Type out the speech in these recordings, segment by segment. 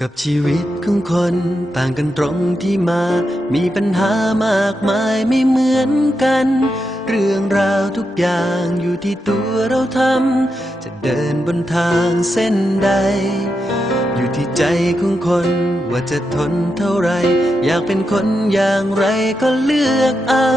กับชีวิตของคนต่างกันตรงที่มา มีปัญหามากมายไม่เหมือนกัน เรื่องราวทุกอย่างอยู่ที่ตัวเราทำ จะเดินบนทางเส้นใด อยู่ที่ใจของคนว่าจะทนเท่าไร อยากเป็นคนอย่างไรก็เลือกเอา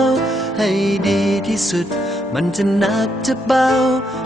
ให้ดีที่สุด มันจะหนักจะเบา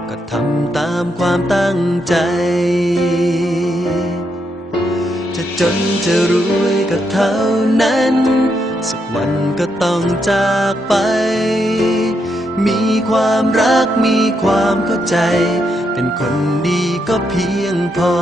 ก็ทำตามความตั้งใจ จนจะรวยก็เท่านั้น สักวันก็ต้องจากไป มีความรักมีความเข้าใจ เป็นคนดีก็เพียงพอ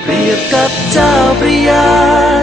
เปรียบกับเจ้าพระยา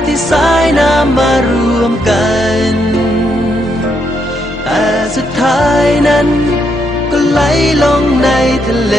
ที่สายน้ำมารวมกัน แต่สุดท้ายนั้นก็ไหลลงในทะเล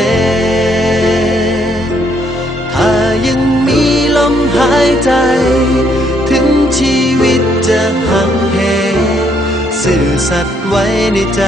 สัตว์ไว้ในใจ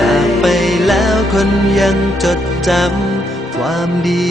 จากไปแล้วคนยังจดจำความดี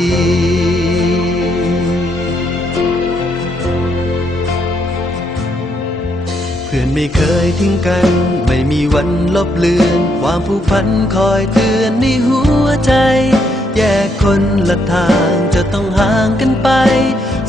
เพื่อนไม่เคยทิ้งกัน ไม่มีวันลบเลือน ความผูกพันคอยเตือนในหัวใจ แยกคนละทางจะต้องห่างกันไป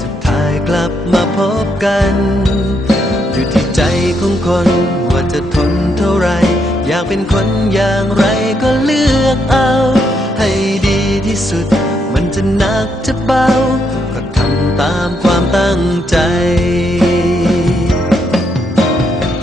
สุดท้ายกลับมาพบกัน อยู่ที่ใจของคนว่าจะทนเท่าไร อยากเป็นคนอย่างไรก็เลือกเอา ให้ดีที่สุด มันจะหนักจะเบา ก็ทำตามความตั้งใจ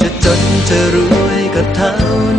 จะจนจะรวยก็เท่า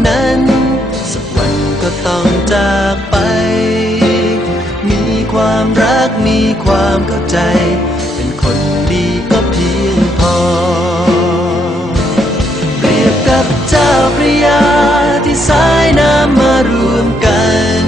นั้น สักวันก็ต้องจากไป มีความรักมีความเข้าใจ รวมกัน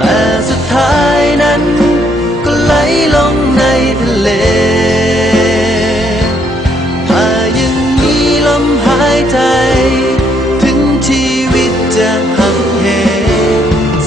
แต่สุดท้ายนั้นก็ไหลลงในทะเล ถ้ายังมีลมหายใจ ถึงชีวิตจะหักเห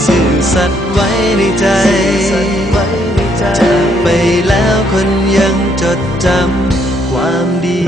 สื่อสัตว์ไว้ในใจ จากไปแล้วคนยังจดจำความดี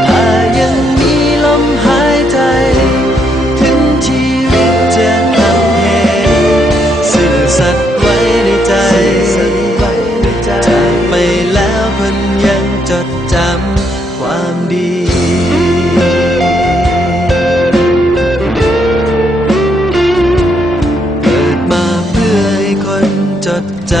จำ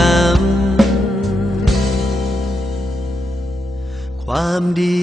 ความดี